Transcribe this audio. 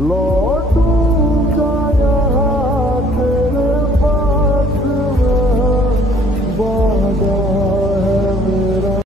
Lord,